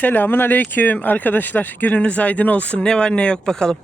Selamun aleyküm arkadaşlar. Gününüz aydın olsun. Ne var ne yok bakalım.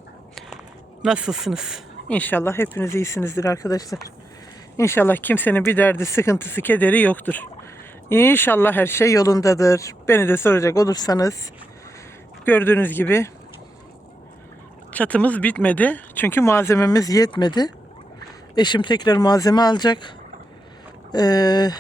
Nasılsınız? İnşallah hepiniz iyisinizdir arkadaşlar. İnşallah kimsenin bir derdi, sıkıntısı, kederi yoktur. İnşallah her şey yolundadır. Beni de soracak olursanız gördüğünüz gibi çatımız bitmedi. Çünkü malzememiz yetmedi. Eşim tekrar malzeme alacak. Ee,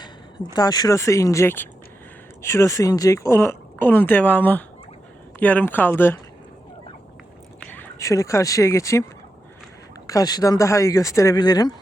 daha şurası inecek. Şurası inecek. Onu, onun devamı yarım kaldı. Şöyle karşıya geçeyim. Karşıdan daha iyi gösterebilirim.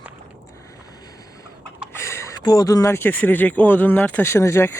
Bu odunlar kesilecek. O odunlar taşınacak.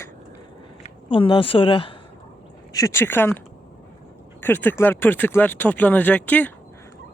Ondan sonra şu çıkan kırtıklar pırtıklar toplanacak ki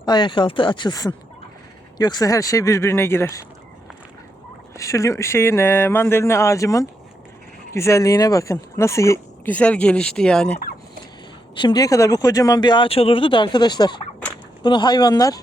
ayak altı açılsın. Yoksa her şey birbirine girer. Şu şeyin mandalina ağacımın güzelliğine bakın. Nasıl güzel gelişti yani. Şimdiye kadar bu kocaman bir ağaç olurdu da arkadaşlar. Bunu hayvanlar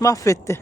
mahvetti.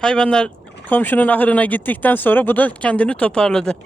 Hayvanlar komşunun ahırına gittikten sonra bu da kendini toparladı.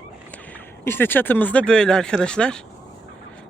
İşte çatımız da böyle arkadaşlar.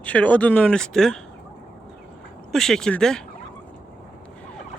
Şöyle odunluğun üstü. Bu şekilde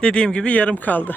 dediğim gibi yarım kaldı.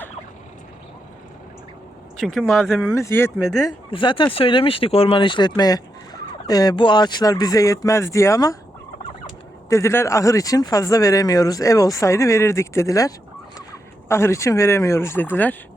Çünkü malzememiz yetmedi. Zaten söylemiştik orman işletmeye. Ee, bu ağaçlar bize yetmez diye ama dediler ahır için fazla veremiyoruz. Ev olsaydı verirdik dediler. Ahır için veremiyoruz dediler.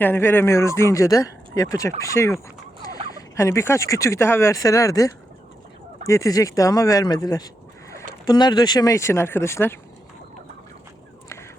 Yani veremiyoruz deyince de yapacak bir şey yok. Hani birkaç kütük daha verselerdi yetecekti ama vermediler. Bunlar döşeme için arkadaşlar.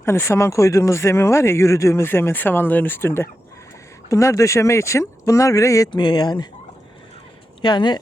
Hani saman koyduğumuz zemin var ya yürüdüğümüz zemin samanlığın üstünde. Bunlar döşeme için. Bunlar bile yetmiyor yani. Yani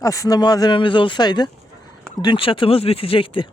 aslında malzememiz olsaydı dün çatımız bitecekti.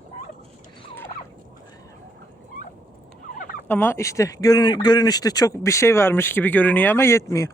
Ama işte görün, görünüşte çok bir şey varmış gibi görünüyor ama yetmiyor.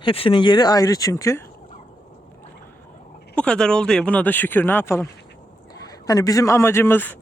Hepsinin yeri ayrı çünkü. Bu kadar oldu ya buna da şükür ne yapalım. Hani bizim amacımız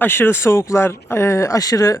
aşırı soğuklar, eee, aşırı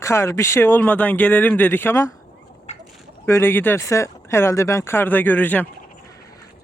kar bir şey olmadan gelelim dedik ama böyle giderse herhalde ben karda göreceğim.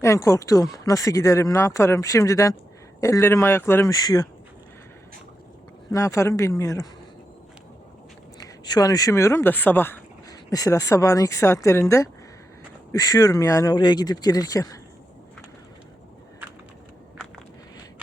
En korktuğum nasıl giderim ne yaparım şimdiden ellerim ayaklarım üşüyor. Ne yaparım bilmiyorum. Şu an üşümüyorum da sabah. Mesela sabahın ilk saatlerinde üşüyorum yani oraya gidip gelirken.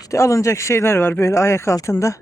İşte alınacak şeyler var böyle ayak altında.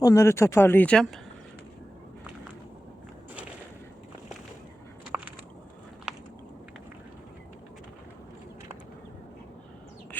Onları toparlayacağım.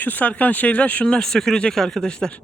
Şu sarkan şeyler şunlar sökülecek arkadaşlar.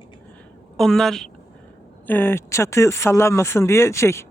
Onlar e, çatı sallanmasın diye şey.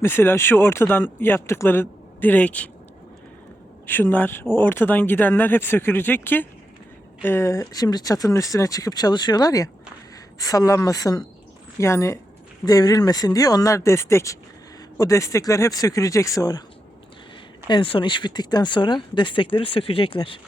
Mesela şu ortadan yaptıkları direk. Şunlar o ortadan gidenler hep sökülecek ki e, şimdi çatının üstüne çıkıp çalışıyorlar ya sallanmasın yani devrilmesin diye onlar destek. O destekler hep sökülecek sonra. En son iş bittikten sonra destekleri sökecekler.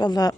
Vallahi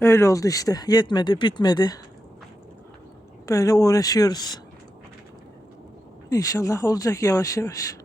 öyle oldu işte. Yetmedi, bitmedi. Böyle uğraşıyoruz. İnşallah olacak yavaş yavaş.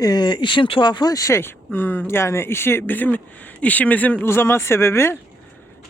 Ee, işin tuhafı şey, hmm, yani işi bizim işimizin uzama sebebi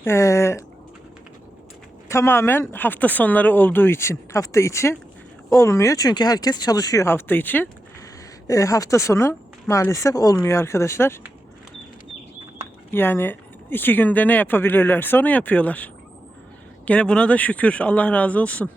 ee, tamamen hafta sonları olduğu için. Hafta içi olmuyor çünkü herkes çalışıyor hafta içi. Ee, hafta sonu maalesef olmuyor arkadaşlar. Yani iki günde ne yapabilirlerse onu yapıyorlar. Gene buna da şükür. Allah razı olsun.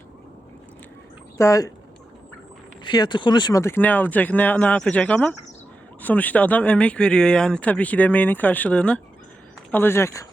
Daha fiyatı konuşmadık. Ne alacak, ne, ne yapacak ama sonuçta adam emek veriyor yani. Tabii ki de emeğinin karşılığını alacak.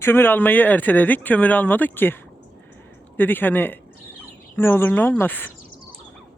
Kömür almayı erteledik. Kömür almadık ki. Dedik hani ne olur ne olmaz.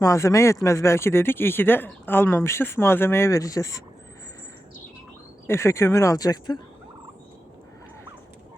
Malzeme yetmez belki dedik. İyi ki de almamışız. Malzemeye vereceğiz. Efe kömür alacaktı.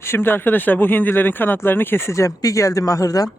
Şimdi arkadaşlar bu hindilerin kanatlarını keseceğim. Bir geldim ahırdan.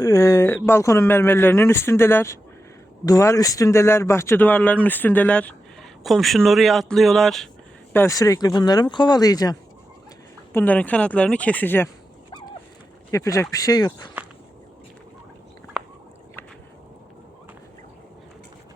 Ee, balkonun mermerlerinin üstündeler. Duvar üstündeler. Bahçe duvarlarının üstündeler. Komşunun oraya atlıyorlar. Ben sürekli bunları mı kovalayacağım? Bunların kanatlarını keseceğim. Yapacak bir şey yok.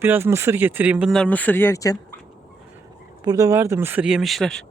Biraz mısır getireyim. Bunlar mısır yerken. Burada vardı mısır yemişler.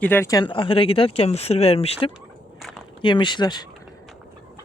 Giderken ahıra giderken mısır vermiştim. Yemişler.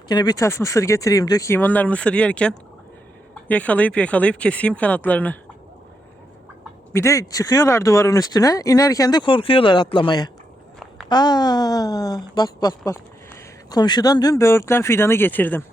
Yine bir tas mısır getireyim, dökeyim. Onlar mısır yerken yakalayıp yakalayıp keseyim kanatlarını. Bir de çıkıyorlar duvarın üstüne. İnerken de korkuyorlar atlamaya. Aa, bak bak bak. Komşudan dün böğürtlen fidanı getirdim.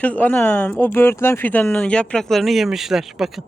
Kız anam o böğürtlen fidanının yapraklarını yemişler. Bakın.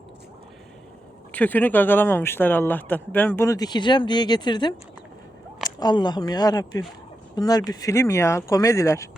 Kökünü gagalamamışlar Allah'tan. Ben bunu dikeceğim diye getirdim. Allah'ım ya Rabbim. Bunlar bir film ya. Komediler.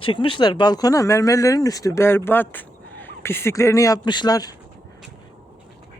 Çıkmışlar balkona mermerlerin üstü berbat. Pisliklerini yapmışlar.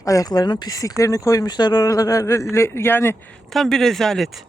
Ayaklarının pisliklerini koymuşlar oralara. Yani tam bir rezalet.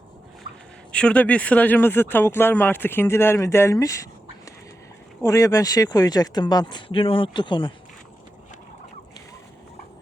Şurada bir sıracımızı tavuklar mı artık hindiler mi delmiş. Oraya ben şey koyacaktım bant. Dün unuttuk onu.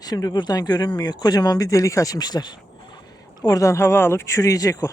Şimdi buradan görünmüyor. Kocaman bir delik açmışlar. Oradan hava alıp çürüyecek o.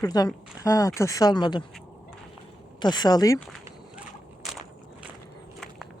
Şuradan ha tası almadım. Tası alayım.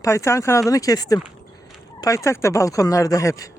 Paytağın kanadını kestim. Paytak da balkonlarda hep.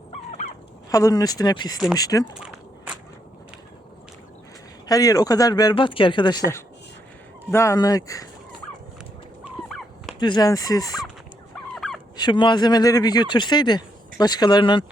Halının üstüne pislemiş dün. Her yer o kadar berbat ki arkadaşlar. Dağınık. Düzensiz. Şu malzemeleri bir götürseydi. Başkalarının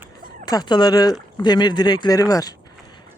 tahtaları, demir direkleri var.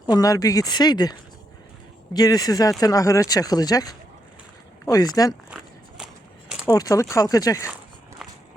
Onlar bir gitseydi. Gerisi zaten ahıra çakılacak. O yüzden ortalık kalkacak.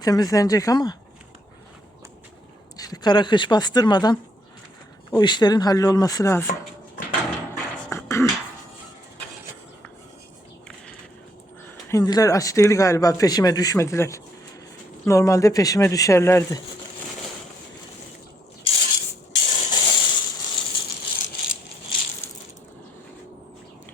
Temizlenecek ama işte kara kış bastırmadan o işlerin hallolması lazım. Hindiler aç değil galiba peşime düşmediler. Normalde peşime düşerlerdi.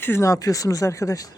Siz ne yapıyorsunuz arkadaşlar?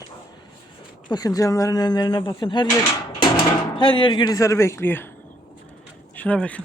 Bakın camların önlerine bakın. Her yer her yer Gülizar'ı bekliyor. Şuna bakın.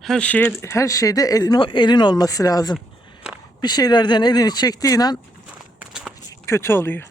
Her şeye her şeyde elin, elin olması lazım. Bir şeylerden elini çektiğin an kötü oluyor.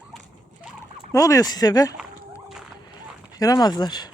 Ne oluyor size be? Yaramazlar.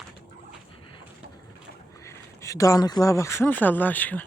Şu dağınıklığa baksanız Allah aşkına.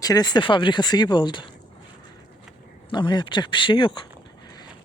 Kereste fabrikası gibi oldu. Ama yapacak bir şey yok.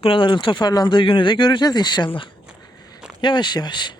Buraların toparlandığı günü de göreceğiz inşallah. Yavaş yavaş.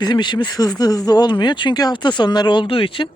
Bizim işimiz hızlı hızlı olmuyor. Çünkü hafta sonları olduğu için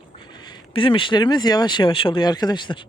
bizim işlerimiz yavaş yavaş oluyor arkadaşlar.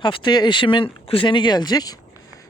Haftaya eşimin kuzeni gelecek.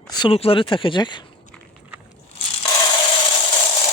Sulukları takacak.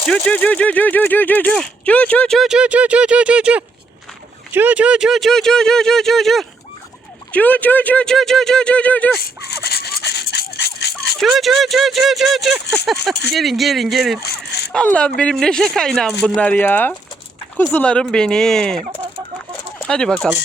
Cu cu cu cu cu cu cu cu cu. Cu cu cu cu cu cu cu gelin gelin gelin. Allah'ım benim neşe kaynağım bunlar ya. Kuzularım benim. Hadi bakalım.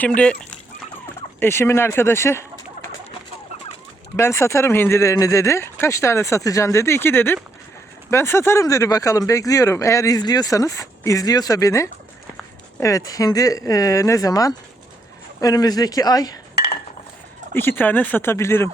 Şimdi eşimin arkadaşı ben satarım hindilerini dedi. Kaç tane satacaksın dedi. İki dedim. Ben satarım dedi bakalım bekliyorum. Eğer izliyorsanız, izliyorsa beni. Evet hindi e, ne zaman? Önümüzdeki ay iki tane satabilirim.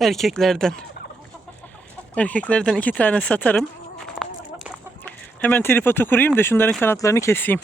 Erkeklerden. Erkeklerden iki tane satarım. Hemen tripodu kurayım da şunların kanatlarını keseyim.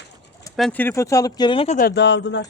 Ben tripodu alıp gelene kadar dağıldılar.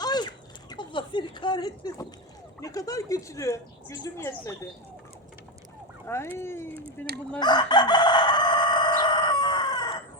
Ay Allah seni kahretmesin. Ne kadar güçlü. Gücüm yetmedi. Ay benim bunlar güçlü.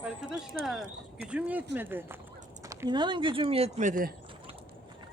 Arkadaşlar gücüm yetmedi. İnanın gücüm yetmedi.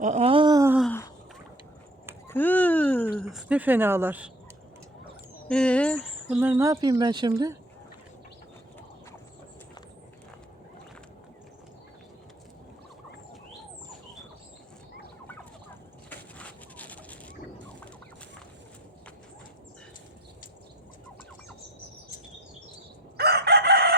Aa, kız ne fenalar. Ee, bunları ne yapayım ben şimdi?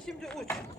是不是我去？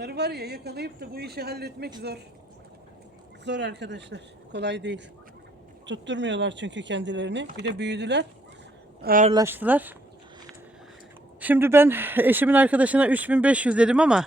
Bunları var ya yakalayıp da bu işi halletmek zor. Zor arkadaşlar. Kolay değil. Tutturmuyorlar çünkü kendilerini. Bir de büyüdüler. Ağırlaştılar. Şimdi ben eşimin arkadaşına 3500 dedim ama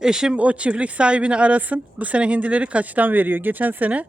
eşim o çiftlik sahibini arasın. Bu sene hindileri kaçtan veriyor? Geçen sene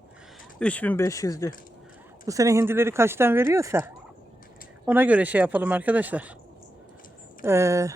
3500'dü. Bu sene hindileri kaçtan veriyorsa ona göre şey yapalım arkadaşlar. Ee,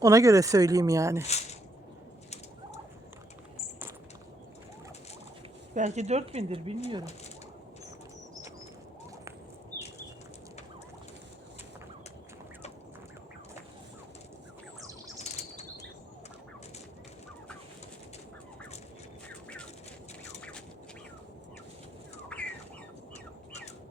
ona göre söyleyeyim yani. Belki 4000'dir bilmiyorum.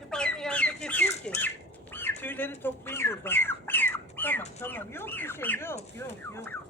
Hep aynı yerde keseyim ki tüyleri toplayayım burada. Tamam tamam yok bir şey yok yok yok.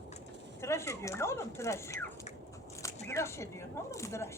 Tıraş ediyorum oğlum tıraş. Tıraş ediyorum oğlum tıraş.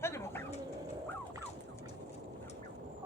Hadi bakalım.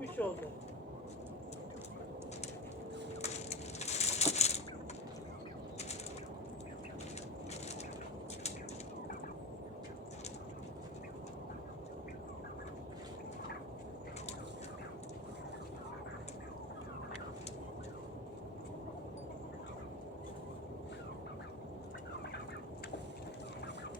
Üç oldu.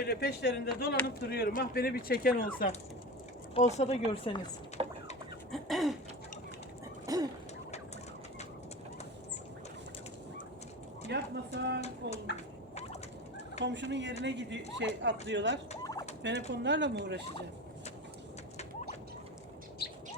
Öyle peşlerinde dolanıp duruyorum. Ah beni bir çeken olsa. Olsa da görseniz. Yapmasan olmuyor. Komşunun yerine gidiyor, şey atlıyorlar. Ben hep onlarla mı uğraşacağım?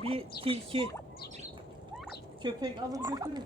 Bir tilki, köpek alır götürür.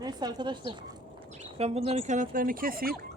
Neyse arkadaşlar. Ben bunların kanatlarını keseyim.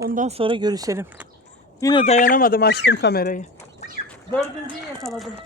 Ondan sonra görüşelim. Yine dayanamadım açtım kamerayı. Dördüncüyü yakaladım.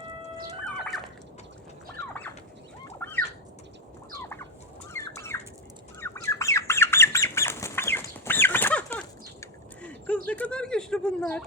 Kız ne kadar güçlü bunlar.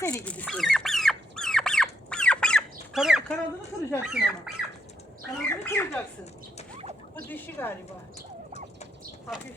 Seni gidi seni. Kara, kanadını kıracaksın ama. Kanadını kıracaksın. Bu dişi galiba. Hafif.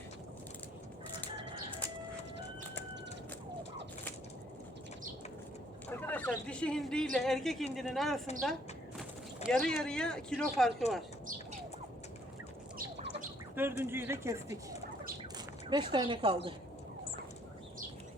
Arkadaşlar dişi hindi ile erkek hindinin arasında yarı yarıya kilo farkı var. Dördüncüyü de kestik. Beş tane kaldı.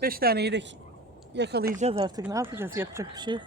Beş taneyi de yakalayacağız artık. Ne yapacağız? Yapacak bir şey.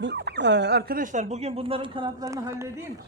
Bu, e, arkadaşlar bugün bunların kanatlarını halledeyim.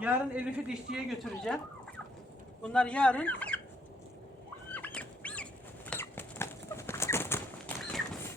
Yarın Elif'i dişçiye götüreceğim. Bunlar yarın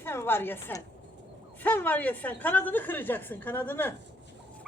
Sen var ya sen. Sen var ya sen kanadını kıracaksın kanadını.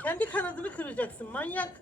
Kendi kanadını kıracaksın manyak.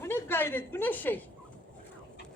Bu ne gayret, bu ne şey?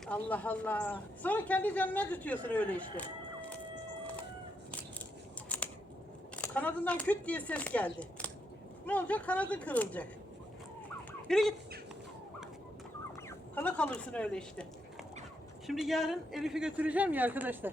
Allah Allah. Sonra kendi canına tutuyorsun öyle işte. Kanadından küt diye ses geldi. Ne olacak? Kanadın kırılacak. Yürü git. Kala kalırsın öyle işte. Şimdi yarın Elif'i götüreceğim ya arkadaşlar.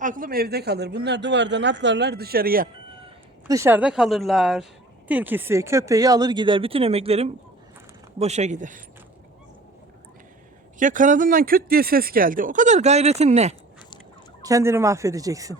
Aklım evde kalır. Bunlar duvardan atlarlar dışarıya. Dışarıda kalırlar. Tilkisi, köpeği alır gider. Bütün emeklerim boşa gider. Ya kanadından küt diye ses geldi. O kadar gayretin ne? Kendini mahvedeceksin.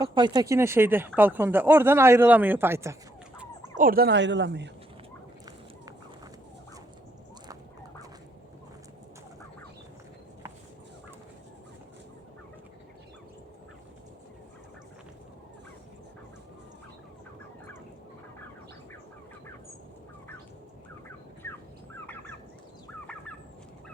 Bak paytak yine şeyde balkonda. Oradan ayrılamıyor paytak. Oradan ayrılamıyor.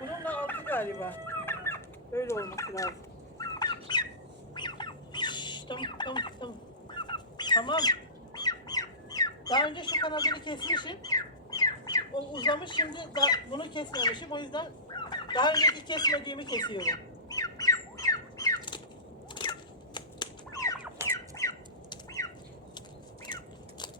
Bunun da altı galiba. Öyle olması lazım. Şşş, tamam tamam tamam. Tamam. Daha önce şu kanadını kesmişim. O uzamış şimdi da, bunu kesmemişim. O yüzden daha önceki kesmediğimi kesiyorum.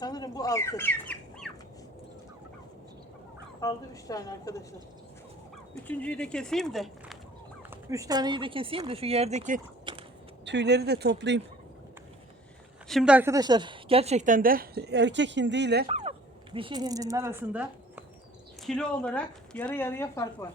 Sanırım bu altı. Kaldı üç tane arkadaşlar. Üçüncüyü de keseyim de. Üç taneyi de keseyim de şu yerdeki tüyleri de toplayayım. Şimdi arkadaşlar gerçekten de erkek hindi ile dişi hindinin arasında kilo olarak yarı yarıya fark var.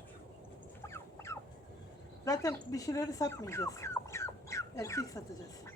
Zaten dişileri satmayacağız. Erkek satacağız.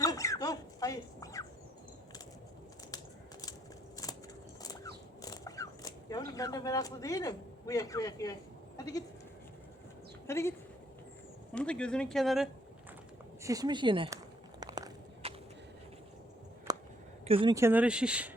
Dur, dur. Hayır. Yavrum ben de meraklı değilim. Uyak uyak uyak. Hadi git. Hadi git. Onun da gözünün kenarı şişmiş yine. Gözünün kenarı şiş.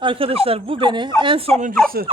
Arkadaşlar bu beni en sonuncusu.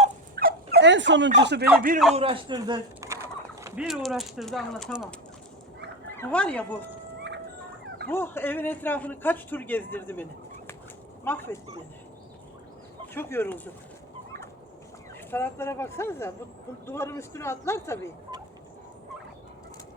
En sonuncusu beni bir uğraştırdı. Bir uğraştırdı anlatamam. Bu var ya bu. Bu evin etrafını kaç tur gezdirdi beni. Mahvetti beni. Çok yoruldum. Şu taraflara baksanıza. Bu, bu duvarın üstüne atlar tabii.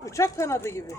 Uçak kanadı gibi.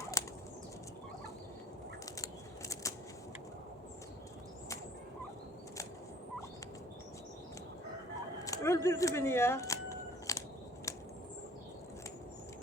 Öldürdü beni ya.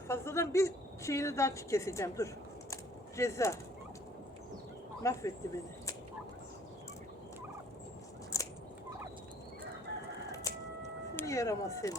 Fazladan bir şeyini daha keseceğim. Dur. Ceza. Mahvetti beni. Seni yaramaz seni.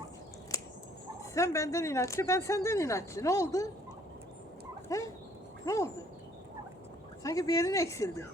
Sen benden inatçı, ben senden inatçı. Ne oldu? He? Ne oldu? Sanki bir yerin eksildi.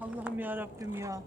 Allah'ım ya Rabbim ya.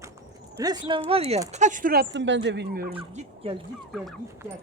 Resmen var ya kaç tur attım ben de bilmiyorum. Git gel, git gel, git gel.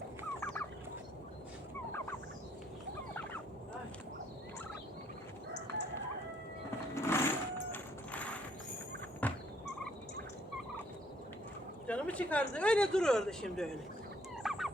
Öyle dur orada şimdi öyle.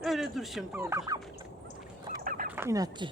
Öyle dur şimdi orada. İnatçı.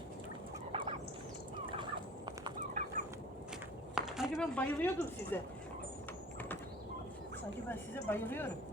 Sanki ben bayılıyordum size. Sanki ben size bayılıyorum.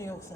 也有事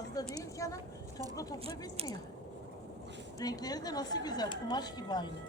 Az da değil ki hanım. Topla topla bitmiyor. Renkleri de nasıl güzel. Kumaş gibi aynı.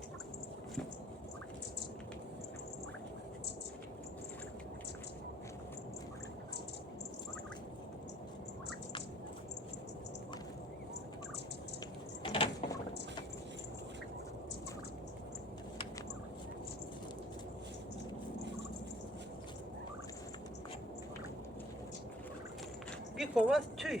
Bir kova tüy.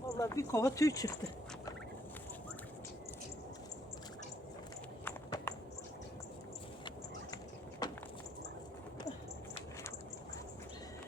Vallahi bir kova tüy çıktı.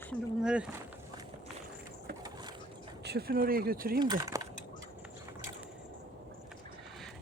Şimdi bunları çöpün oraya götüreyim de.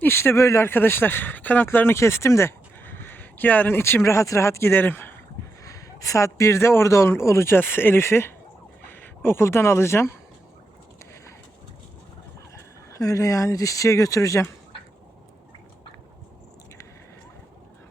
İşte böyle arkadaşlar. Kanatlarını kestim de. Yarın içim rahat rahat giderim. Saat 1'de orada ol- olacağız Elif'i. Okuldan alacağım. Öyle yani dişçiye götüreceğim.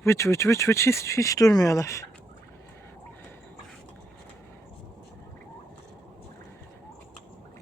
Vıç vıç vıç vıç hiç, hiç durmuyorlar.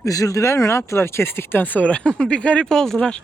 Üzüldüler mi ne yaptılar kestikten sonra? Bir garip oldular.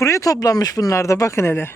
Buraya toplanmış bunlar da bakın hele.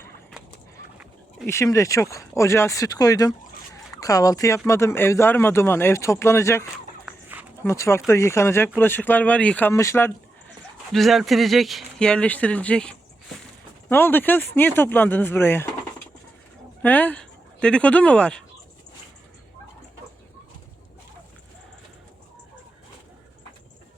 İşim de çok. Ocağa süt koydum. Kahvaltı yapmadım. Ev darma duman. Ev toplanacak. Mutfakta yıkanacak bulaşıklar var. Yıkanmışlar. Düzeltilecek. Yerleştirilecek. Ne oldu kız? Niye toplandınız buraya? He? Dedikodu mu var?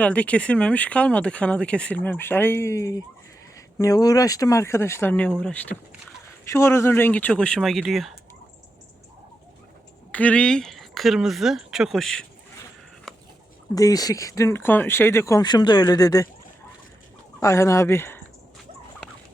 Herhalde kesilmemiş kalmadı kanadı kesilmemiş. Ay ne uğraştım arkadaşlar ne uğraştım. Şu horozun rengi çok hoşuma gidiyor. Gri, kırmızı çok hoş. Değişik. Dün ko- şeyde komşum da öyle dedi. Ayhan abi.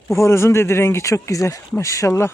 Bu horozun dedi rengi çok güzel. Maşallah.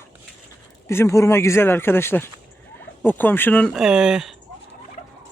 Bizim hurma güzel arkadaşlar. O komşunun eee,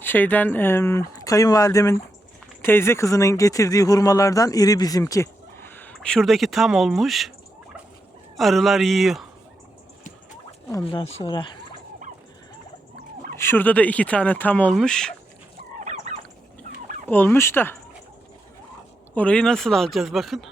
şeyden eee, kayınvalidemin teyze kızının getirdiği hurmalardan iri bizimki. Şuradaki tam olmuş. Arılar yiyor. Ondan sonra şurada da iki tane tam olmuş. Olmuş da orayı nasıl alacağız bakın.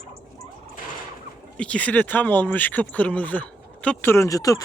İkisi de tam olmuş kıpkırmızı. Tup turuncu tup.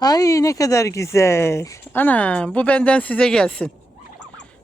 Ay ne kadar güzel. Ana bu benden size gelsin.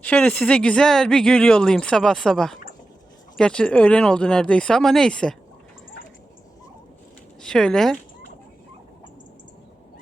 Şöyle size güzel bir gül yollayayım sabah sabah. Gerçi öğlen oldu neredeyse ama neyse. Şöyle.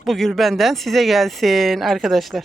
Bu gül benden size gelsin arkadaşlar.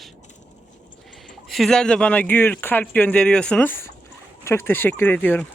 Sizler de bana gül, kalp gönderiyorsunuz. Çok teşekkür ediyorum.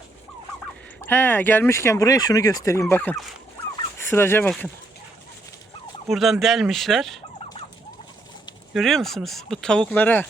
He gelmişken buraya şunu göstereyim bakın. Sıraca bakın. Buradan delmişler. Görüyor musunuz? Bu tavuklara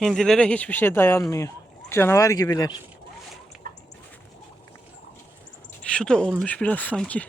Hindilere hiçbir şey dayanmıyor. Canavar gibiler. Şu da olmuş biraz sanki.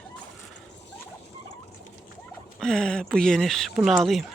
Ee, bu yenir. Bunu alayım.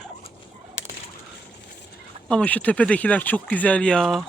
Ama şu tepedekiler çok güzel ya.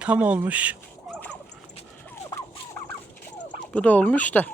Tam olmuş. Bu da olmuş da.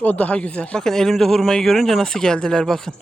O daha güzel. Bakın elimde hurmayı görünce nasıl geldiler bakın.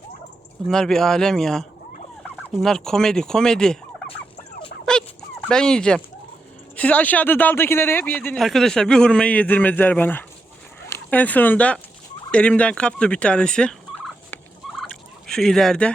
Bunlar bir alem ya. Bunlar komedi, komedi. Ben yiyeceğim. Siz aşağıda daldakileri hep yediniz. Arkadaşlar bir hurmayı yedirmediler bana. En sonunda elimden kaptı bir tanesi. Şu ileride.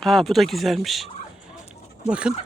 Ha bu da güzelmiş. Bakın.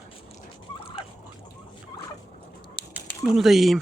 Bunu da yiyeyim.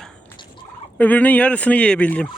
Öbürünün yarısını yiyebildim.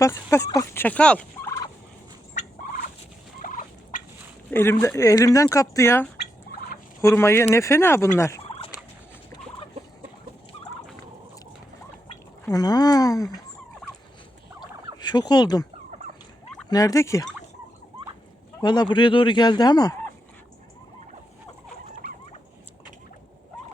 Bak bak bak çakal. Elimde, elimden kaptı ya. Hurmayı. Ne fena bunlar. Ana. Şok oldum. Nerede ki? Valla buraya doğru geldi ama.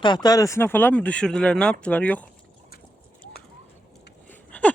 Tahta arasına falan mı düşürdüler? Ne yaptılar? Yok.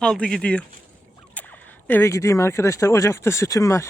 Aldı gidiyor. Eve gideyim arkadaşlar. Ocakta sütüm var.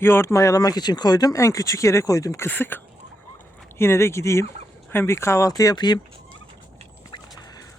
Yoğurt mayalamak için koydum. En küçük yere koydum kısık. Yine de gideyim. Hem bir kahvaltı yapayım.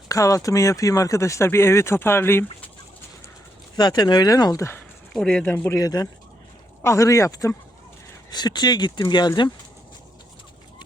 Kahvaltımı yapayım arkadaşlar. Bir evi toparlayayım. Zaten öğlen oldu. Orayadan burayadan. Ahırı yaptım. Sütçüye gittim geldim.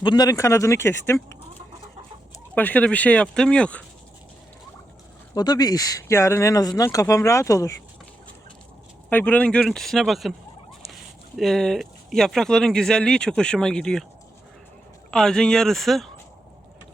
Bunların kanadını kestim. Başka da bir şey yaptığım yok. O da bir iş. Yarın en azından kafam rahat olur. Ay buranın görüntüsüne bakın. Ee, yaprakların güzelliği çok hoşuma gidiyor. Ağacın yarısı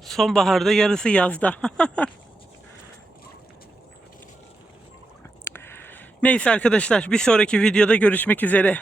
sonbaharda, yarısı yazda. Neyse arkadaşlar bir sonraki videoda görüşmek üzere.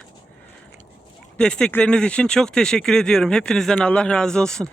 Destekleriniz için çok teşekkür ediyorum. Hepinizden Allah razı olsun.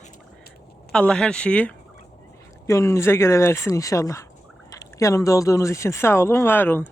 Allah her şeyi gönlünüze göre versin inşallah. Yanımda olduğunuz için sağ olun, var olun.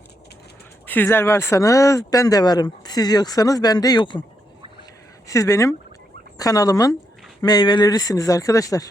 Sizler varsanız ben de varım. Siz yoksanız ben de yokum. Siz benim kanalımın meyvelerisiniz arkadaşlar.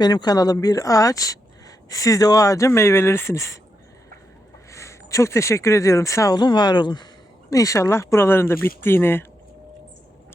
Benim kanalım bir ağaç. Siz de o ağacın meyvelerisiniz. Çok teşekkür ediyorum. Sağ olun, var olun. İnşallah buraların da bittiğini,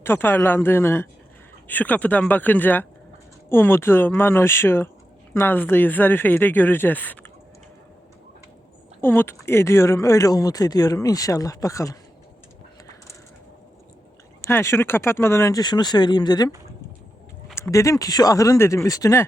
toparlandığını, şu kapıdan bakınca Umut'u, Manoş'u, Nazlı'yı, Zarife'yi de göreceğiz. Umut ediyorum, öyle umut ediyorum. İnşallah bakalım. Ha şunu kapatmadan önce şunu söyleyeyim dedim. Dedim ki şu ahırın dedim üstüne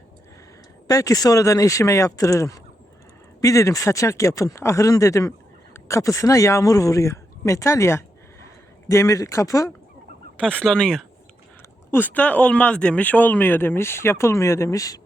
belki sonradan eşime yaptırırım. Bir dedim saçak yapın. Ahırın dedim kapısına yağmur vuruyor. Metal ya. Demir kapı paslanıyor. Usta olmaz demiş, olmuyor demiş, yapılmıyor demiş.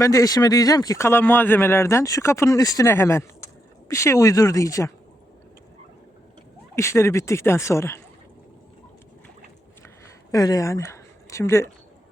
Ben de eşime diyeceğim ki kalan malzemelerden şu kapının üstüne hemen bir şey uydur diyeceğim. İşleri bittikten sonra. Öyle yani. Şimdi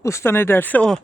usta ne derse o.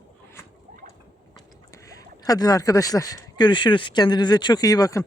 Hadi arkadaşlar görüşürüz. Kendinize çok iyi bakın.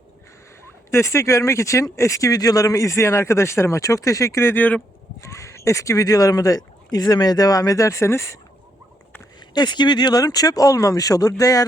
Destek vermek için eski videolarımı izleyen arkadaşlarıma çok teşekkür ediyorum. Eski videolarımı da izlemeye devam ederseniz eski videolarım çöp olmamış olur. Değer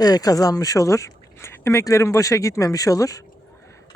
e, kazanmış olur. Emeklerim boşa gitmemiş olur.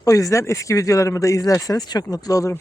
O yüzden eski videolarımı da izlerseniz çok mutlu olurum.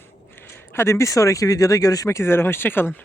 Hadi bir sonraki videoda görüşmek üzere. Hoşçakalın.